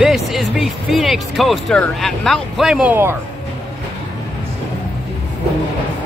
This is the Phoenix Coaster at Mount Playmore.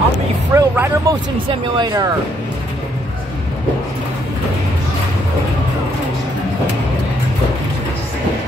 On the Thrill Rider Motion Simulator.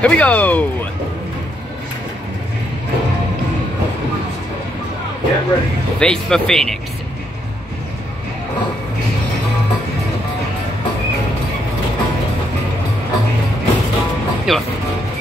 Here we go. Get ready. Face for Phoenix. Ugh.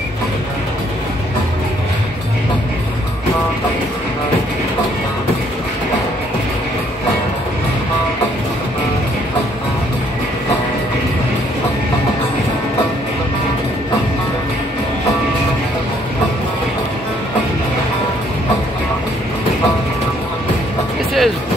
This is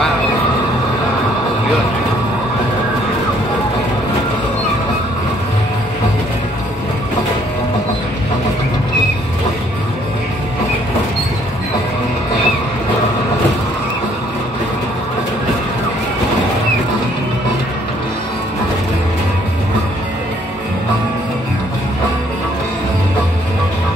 Wow.